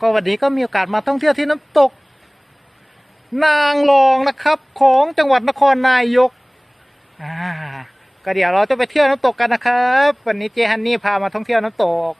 ก็วันนี้ก็มีโอกาสมาท่องเที่ยวที่น้ำตก นางรองนะครับ ของจังหวัดนครนายกอ่าก็เดี๋ยวเราจะไปเที่ยวน้ำตกกันนะครับ วันนี้เจฮันนี่พามาท่องเที่ยวน้ำตก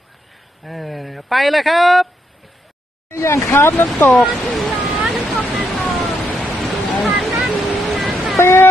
เออไปเลยครับอย่างครับน้ำตกถึงแล้วน้ำตกนางรองทางด้านนี้นะคะเปีย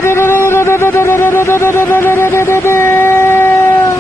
ว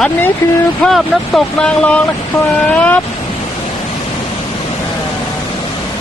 อันนี้คือภาพน้ำตกนางรองนะครับ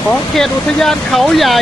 ของเขตอุทยานเขาใหญ่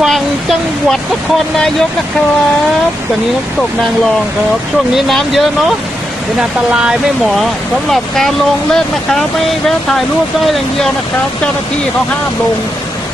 ฝั่งจังหวัดนครนายกนะครับตอนนี้น้ำตกนางรองครับ ช่วงนี้น้ำเยอะเนาะเป็นอันตรายไม่เหมาะสำหรับการลงเล่นนะครับ ไม่แวะถ่ายรูปได้อย่างเดียวนะครับ เจ้าหน้าที่เขาห้ามลง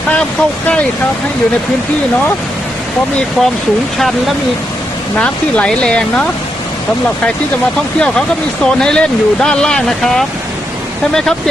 ห้ามเข้าใกล้ครับ ให้อยู่ในพื้นที่เนาะเพราะมีความสูงชันและมีน้ำที่ไหลแรงเนาะสำหรับใครที่จะมาท่องเที่ยวเขาก็มีโซนให้เล่นอยู่ด้านล่างนะครับ ใช่ไหมครับเจ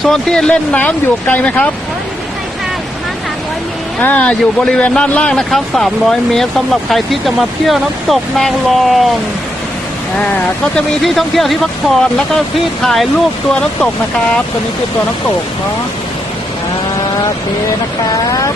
โซนที่เล่นน้ำอยู่ไกลไหมครับ โอ้ยไม่ใช่ค่ะประมาณ300 เมตร อ่า อยู่บริเวณด้านล่างนะครับ 300 เมตรสำหรับใครที่จะมาเที่ยวน้ำตกนางรอง อ่า ก็จะมีที่ท่องเที่ยวที่พักผ่อนแล้วก็ที่ถ่ายรูปตัวน้ำตกนะครับ ตัวนี้คือตัวน้ำตกเนาะ อ่าโอเคนะครับ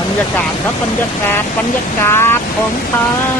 บรรยากาศครับบรรยากาศบรรยากาศของทาง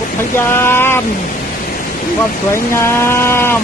อุทยานความสวยงาม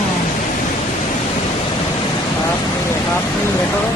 ครับนี่ครับนี่ครับ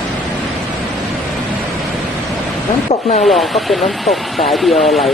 น้ำตกนางรองก็เป็นน้ำตกสายเดียวไหล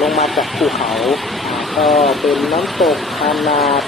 ลงมาจากภูเขา ก็เป็นน้ำตกขนาด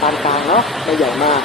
ปานกลางเนาะไม่ใหญ่มาก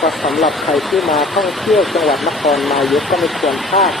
ก็สำหรับใครที่มาท่องเที่ยวจังหวัดนครนายกก็ไม่ควรพลาด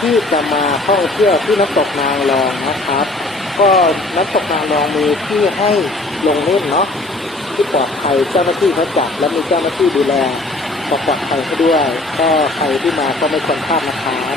ที่จะมาท่องเที่ยวที่น้ำตกนางรองนะครับ ก็น้ำตกนางรองมีที่ให้ลงเล่นเนาะที่ปลอดภัยเจ้าหน้าที่เขาจัดและมีเจ้าหน้าที่ดูแลปลอดภัยให้ด้วย ก็ใครที่มาก็ไม่ควรพลาดนะครับ